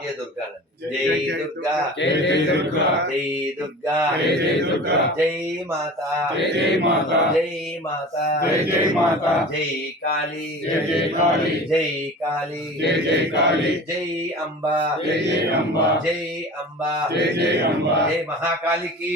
జయ దుర్గా జై దుర్గా జై జై దుర్గా జై దుర్గా జై జై దుర్గా జై మాతా జై మాతా జై మాతా జై జై మాతా జై కాళీ జై జై కాళీ జై కాళీ జై కాళీ జై అంబా జై అంబా జై అంబా జై అంబా జై మహాకాళికి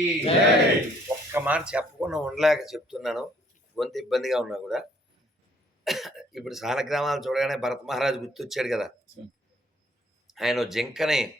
ఒక్క మాట చెప్పకుండా ఉండలేక చెప్తున్నాను గొంతు ఇబ్బందిగా ఉన్నా కూడా ఇప్పుడు సాలగ్రామాలు చూడగానే భరత మహారాజు గుర్తొచ్చాడు కదా ఆయన జింకని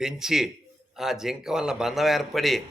పెంచి ఆ జింక వల్ల బంధం ఏర్పడి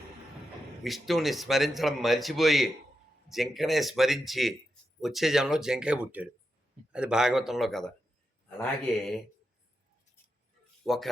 విష్ణువుని స్మరించడం మర్చిపోయి జింకనే స్మరించి వచ్చే జనంలో జింకే పుట్టాడు. అది భాగవతంలో కదా అలాగే ఒక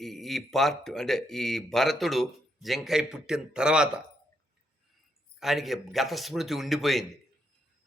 ఈ ఈ పార్ట్ అంటే ఈ భరతుడు జింకై పుట్టిన తర్వాత ఆయనకి గత స్మృతి ఉండిపోయింది.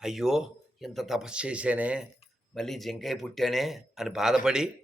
అయ్యో ఇంత తపస్సు చేశానే మళ్ళీ జింకై పుట్టానే అని బాధపడి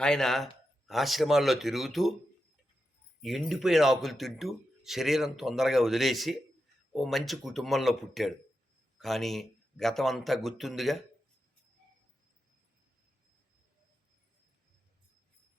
ఆయన ఆశ్రమాల్లో తిరుగుతూ ఎండిపోయిన ఆకులు తింటూ శరీరం తొందరగా వదిలేసి ఓ మంచి కుటుంబంలో పుట్టాడు. కానీ గతం అంతా గుర్తుందిగా?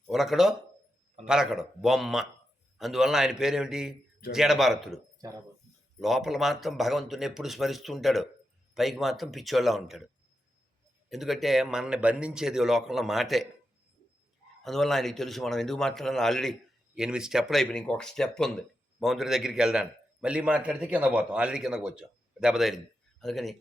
ఉరకడో? పలకడో. బొమ్మ. అందువలన ఆయన పేరేమిటి? జడభారతుడు. లోపల మాత్రం భగవంతుని ఎప్పుడు స్మరిస్తుంటాడు. పైకి మాత్రం పిచ్చోళ్ళ ఉంటాడు. ఎందుకంటే మనల్ని బంధించేది లోకంలో మాటే. అందువల్ల ఆయనకి తెలుసు మనం ఎందుకు మాట్లాడాలి? ఆల్రెడీ ఎనిమిది స్టెప్లు అయిపోయి ఇంకొక స్టెప్ ఉంది. భగవంతుడి దగ్గరికి వెళ్ళడానికి మళ్ళీ మాట్లాడితే కింద పోతాం. ఆల్రెడీ కిందకు వచ్చాం. దెబ్బ తగిలింది. అందుకని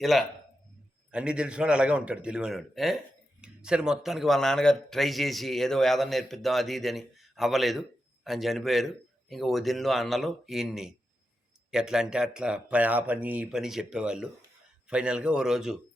ఇలా అన్నీ తెలిసినవాడు అలాగే ఉంటాడు తెలివైనవాడు ఏ? సరే మొత్తానికి వాళ్ళ నాన్నగారు ట్రై చేసి ఏదో వేదన నేర్పిద్దాం అది ఇది అని అవ్వలేదు. ఆయన చనిపోయారు. ఇంకా వదినలు అన్నలు ఈయన్ని ఎట్లా అంటే అట్లా ఆ పని ఈ పని చెప్పేవాళ్ళు. ఫైనల్గా ఓ రోజు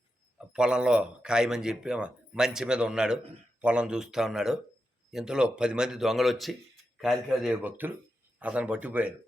పొలంలో ఖాయమని చెప్పి మంచి మీద ఉన్నాడు. పొలం చూస్తూ ఉన్నాడు. ఇంతలో పది మంది దొంగలు వచ్చి కాళికాదేవి భక్తులు అతను పట్టుకుపోయారు.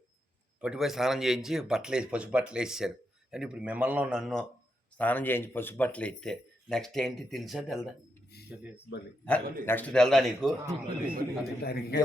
పట్టుకుపోయి స్నానం చేయించి బట్టలు వేసి పసుపు బట్టలు వేసారు అంటే ఇప్పుడు మిమ్మల్ని నన్ను స్నానం చేయించి పసుపు బట్టలు వేస్తే నెక్స్ట్ ఏంటి తెలుసా తెలదా? నెక్స్ట్ తెలదా నీకు?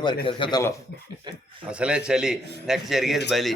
మరి కలకత్తాలో అసలే చలి. నెక్స్ట్ జరిగేది బలి.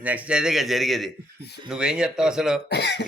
నెక్స్ట్ అయితే ఇక జరిగేది. నువ్వేం చేస్తావు అసలు?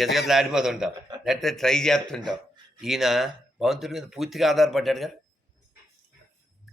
గజగజలు ఆడిపోతుంటావు. లేకపోతే ట్రై చేస్తుంటావు. ఈయన భగవంతుడి మీద పూర్తిగా ఆధారపడ్డాడుగా.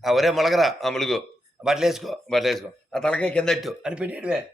ఆ ఒరే మొలగరా ఆ ములుగు. బట్టలు వేసుకో బట్టలు వేసుకో ఆ తలకాయ కింద పెట్టు అని పెట్టేటివే.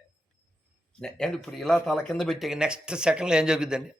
నె- ఏంటి ఇప్పుడు ఇలా తల కింద పెట్టి నెక్స్ట్ సెకండ్లో ఏం జరుగుతుందండి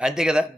అంతే కదా?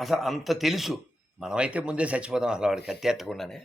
అసలు అంత తెలుసు. మనమైతే ముందే చచ్చిపోతాం అసలు వాడికి కత్తెత్తకుండానే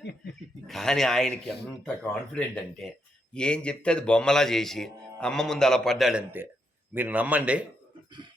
కానీ ఆయనకి ఎంత కాన్ఫిడెంట్ అంటే ఏం చెప్తే అది బొమ్మలా చేసి అమ్మ ముందు అలా పడ్డాడంతే. మీరు నమ్మండి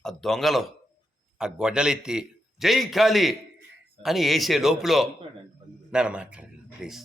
ఆ దొంగలు ఆ గొడ్డలెత్తి జై కాళీ అని వేసే లోపులో నన్ను మాట్లాడండి ప్లీజ్.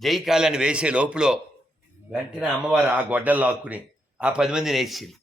జై కాళీ అని వేసే లోపులో వెంటనే అమ్మవారు ఆ గొడ్డలు లాక్కుని ఆ పది మందిని వేసింది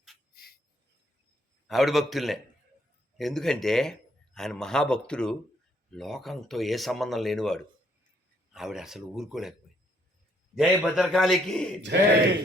ఆవిడ భక్తుల్నే. ఎందుకంటే ఆయన మహాభక్తుడు లోకంతో ఏ సంబంధం లేనివాడు. ఆవిడ అసలు ఊరుకోలేదు. జై భద్రకాళికి జై.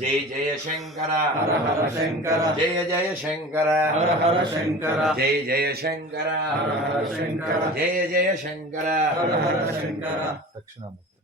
జై. జయ శంకర. హర హర శంకర. జయ జయ శంకర. హర హర శంకర. జై జయ శంకర. హర హర శంకర. జయ జయ శంకర. హర హర శంకర.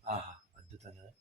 ఆహా అద్భుతంగా.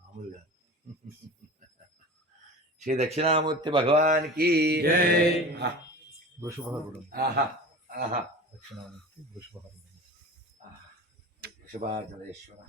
మామూలుగా. శ్రీ దక్షిణామూర్తి భగవానికి. జై. ఆహా. ఆహా. దక్షిణామూర్తి వృషభారుడు శుభాచలేశ్వర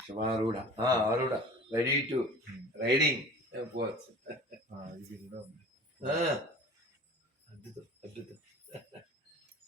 శుభారూఢ ఆరుడ రెడీ టు రైడింగ్ పోవచ్చు ఆ, ఇది కూడా అద్భుతం అద్భుతం.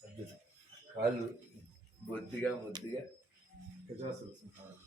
అద్భుతం. కాళ్ళు బొద్దిగా సింహాలు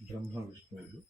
బ్రహ్మ విష్ణువులు.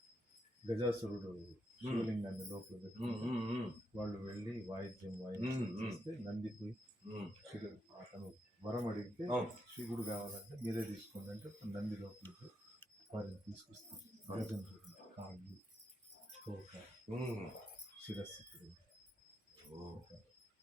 గజాసురుడు శివలింగాన్ని లోపల పెట్టి ఉమ్, ఉమ్, ఉమ్, వాళ్ళు వెళ్ళి వాయిద్యం మ్మ్. చేస్తే నంది పోయి ఉమ్. శివుడు అతను వరం అడిగితే. శివుడు కావాలంటే మీరే తీసుకోండి అంటే నంది లోపలికి వారిని తీసుకొస్తాం గజం చూడండి కాళ్ళు తోక. శిరస్సు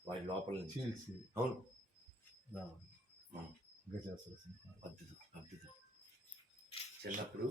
వాడి లోపల చీల్చి అవును రావాలి. గజాసుర సింహాలు అద్భుతం అద్భుతం చిన్నప్పుడు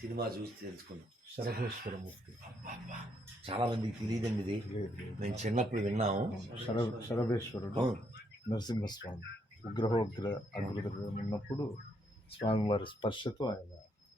సినిమా చూసి తెలుసుకున్నాం. శరభేశ్వరమూర్తి. చాలా మందికి తెలియదండి ఇది. మేము చిన్నప్పుడు విన్నాము. శర శరభేశ్వరుడు నరసింహస్వామి ఉగ్రహోగ్ర అగ్రహ ఉన్నప్పుడు స్వామివారి స్పర్శతో ఆయన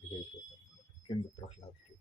ఇదైపోతారు ప్రహ్లాద్కి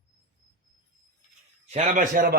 శరభ శరభ.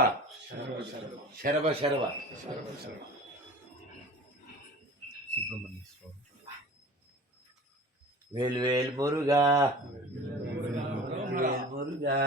శరభ శరభ. సుబ్రహ్మణ్య స్వామి. వేలు వేలు మురుగా. మురుగా.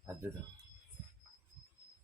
అద్భుతం.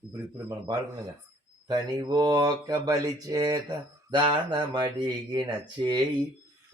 ఇప్పుడు ఇప్పుడు మనం పాడుకున్నదా తని ఓక బలి చేత దానమడిగిన చేయి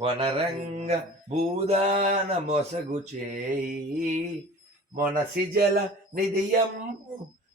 వనరంగ భూదాన మొసగు చేయి. మొనసి జల నిధియము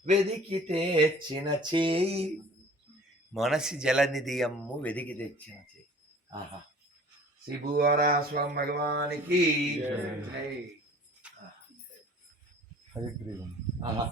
వెదికి తెచ్చిన చేయి. మొనసి జల నిధియము వెదికి తెచ్చిన చేయి ఆహా. శ్రీ భూవరా స్వామి భగవానికి ఆహా.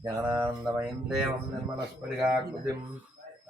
జ్ఞానానందమయం దేవం నిర్మలస్ఫటికాకృతిం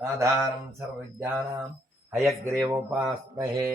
ఆధారం సర్వవిద్యానాం హయగ్రీవోపాస్మహే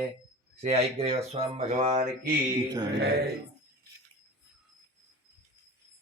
శ్రీ హయగ్రీవ స్వామి భగవానికి.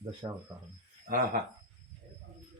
దశావతారం. ఆహా.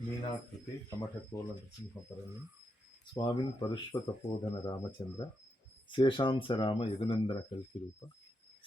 మీనాకృతి కమఠకోల నృసింహపరణి స్వామిన్ పరుష్వ తపోధన రామచంద్ర శేషాంశ రామ యదునందన కల్కి రూప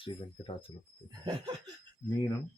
శ్రీ వెంకటాచలపతి. మీనం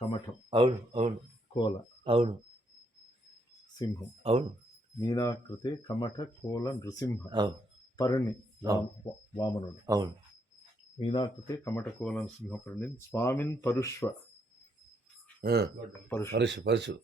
కమఠం అవును అవును. కోల అవును. సింహం. అవును. మీనాకృతి కమఠ కోల నృసింహ. అవును. పరణి వామనుడు. అవును. మీనాకృతి కమఠ కోల నృసింహ పరణి స్వామిన్ పరుష్వ పరుష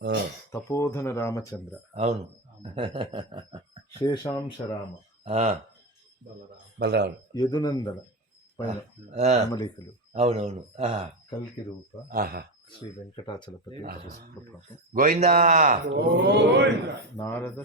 ఆ, తపోధన రామచంద్ర. అవును. శేషాంశ రామ. ఆ, బలరాముడు. యదునందన పైన అమలికలు. అవునవును. ఆహా కల్కి రూప. ఆహా. శ్రీ వెంకటాచలపతి గోవిందా! నారద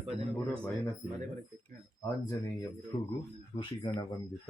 వైనతి ఆంజనేయ భృగు ఋషిగణ వందిత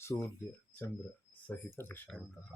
సూర్య చంద్ర సహిత దశావతార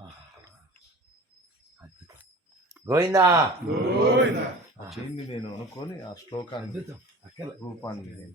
గోవిందా. చేయింది నేను అనుకొని ఆ శ్లోకాన్ని రూపాన్ని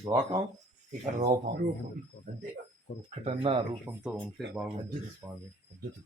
శ్లోకం ఇక్కడ రూపం. అంతే ఒక్కటన్నా రూపంతో ఉంటే బాగుంటుంది స్వామి. అద్భుతం.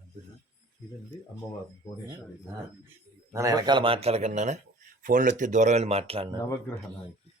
అద్భుతం. ఇదండి అమ్మవారు భువనేశ్వరి. నాన్న వెనకాల మాట్లాడకన్నానా ఫోన్లో వచ్చి దూరం వెళ్ళి మాట్లాడినా నవగ్రహ నాయకి.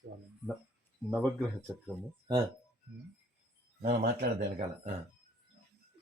న- నవగ్రహ చక్రము. నాన్న మాట్లాడదు వెనకాల.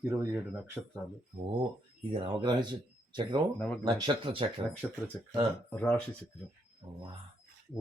ఇరవై ఏడు నక్షత్రాలు. ఓ ఇది నవగ్రహ చ- చక్రం? నక్షత్ర చక్రం. నక్షత్ర చక్రం. రాశి చక్రం.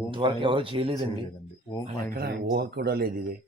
ఇంతవరకు ఎవరు చేయలేదండి. ఓం ఊహ కూడా లేదు ఇది.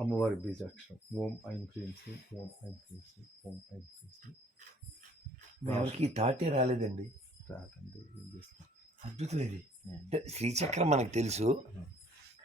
అమ్మవారి బీజాక్షరం. ఓం ఐం హ్రీం శ్రీం ఓం ఐం హ్రీం శ్రీం ఓం ఐం హ్రీం శ్రీం ఎవరికి థాటే రాలేదండి. రాకండి ఏం చేస్తాం? అద్భుతం ఇది. అంటే శ్రీచక్రం మనకు తెలుసు.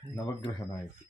నవగ్రహ నాయకి.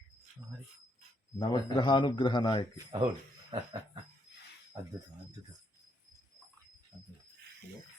నవగ్రహానుగ్రహ నాయకి. అవును. అద్భుతం అద్భుతం.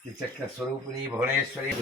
శ్రీచక్ర స్వరూపిణి భువనేశ్వరి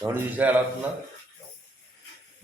సౌండ్ చూసా ఎలా అవుతుందో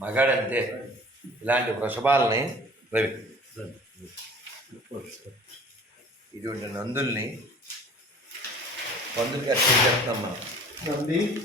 మగాడంటే ఇలాంటి వృషభాలని రవి. ఇటువంటి నందుల్ని పందులుగా చేస్తాం మనం. నంది.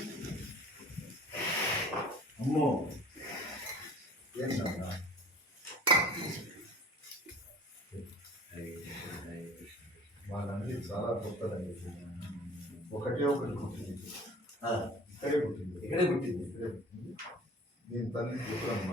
అమ్మో. ఏంటన్నా మా చాలా గొప్పదండి. ఒకటే ఒకటి పుట్టింది. ఆ, ఇక్కడే పుట్టింది. ఇక్కడే పుట్టింది. ఇక్కడే పుట్టింది. దీని తల్లి పుత్రమ్మ.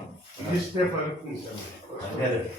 ఇష్టే పలుకుతుంది సార్.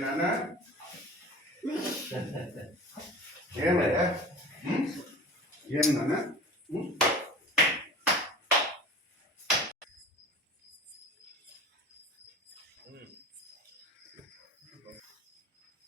నాన్న? ఏమయ్యా? ఏం నాన్న?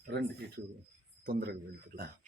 రండి ఇటు తొందరగా వెళ్తారు.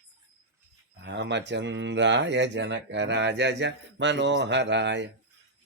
రామచంద్రాయ జనకరాజ మనోహరాయ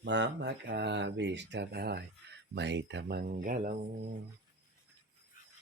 మామకాభీష్టదాయ మైతమంగళం.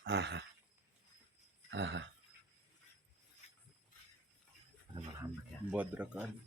ఆహా. ఆహా. భద్రకాళి.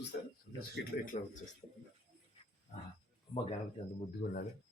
చూస్తారు ఇట్లా ఇట్లా వచ్చేస్తాం ఆహా. అమ్మ గణపతి అంత ముద్దుగా ఉన్నాడు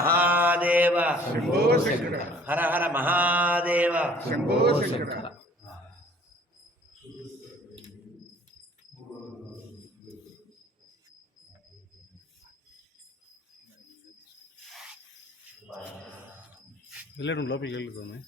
మహాదేవ శంభో శంకర. హర హర మహాదేవ శంభో శంకర. వెళ్ళడం లోపలికి వెళ్తుంది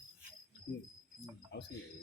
అవసరం లేదు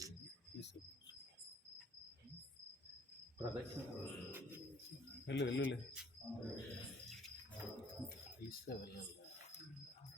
వెళ్ళు వెళ్ళు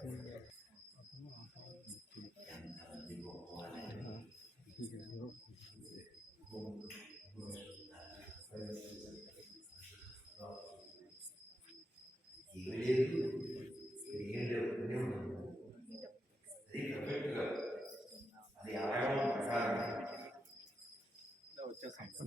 వెళ్ళు.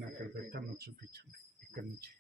అక్కడ పెట్టాను చూపించండి ఇక్కడ నుంచి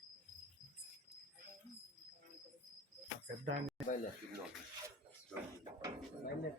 పెద్ద ఆయన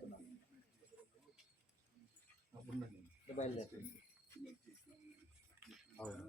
అవును.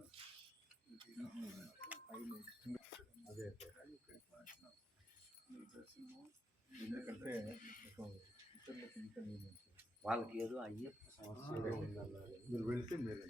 అదే ఎందుకంటే వాళ్ళకి ఏదో అయ్యప్ప సమస్య మీరు వెళ్తే మీరు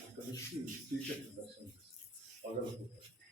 అక్కడ నుంచి శ్రీశక్తి దర్శనం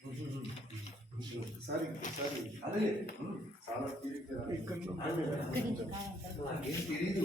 ఒకసారి ఒకసారి అదే చాలా తీరిక ఇక్కడ నాకేం తెలీదు.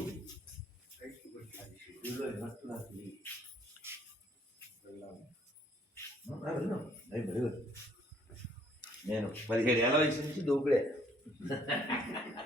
నేను పదిహేడు ఏళ్ళ వయసు నుంచి దూకుడే.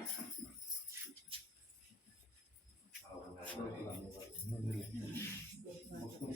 మొత్తం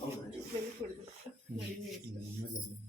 Thank you.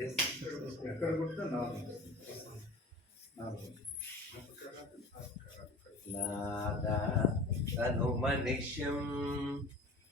ఎక్కడ కొడితే నాలుగు నాలుగు నాదా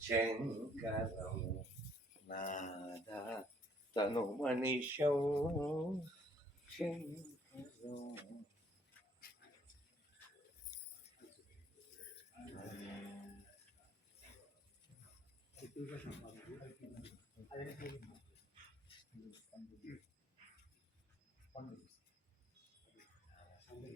శంకరం. నాదా తను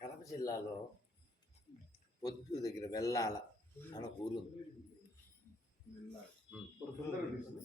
కడప జిల్లాలో పొద్దు దగ్గర వెళ్ళాల అని ఒక ఊరు ఉంది.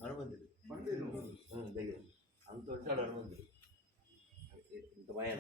హనుమంతుడు. దగ్గర. అంత ఉంటాడు హనుమంతుడు. ఇంత భయం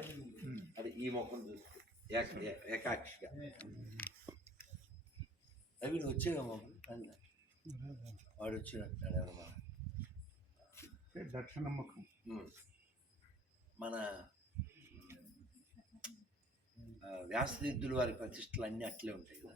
అది ఈ మొక్కను చూస్తే ఏకాక్షిగా. అవి నువ్వు వచ్చేగా మొక్క వాడు వచ్చినట్టున్నాడు ఎవరు మన దక్షిణమ్మకం ఉమ్. మన వ్యాసతీర్థులు వారి ప్రతిష్టలు అన్నీ అట్లే ఉంటాయి కదా.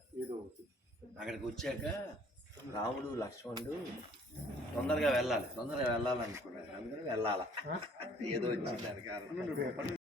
అక్కడికి వచ్చాక రాముడు లక్ష్మణుడు తొందరగా వెళ్ళాలి. తొందరగా వెళ్ళాలనుకున్నారు. అందుకని వెళ్ళాలా? ఏదో వచ్చింది దాని కారణం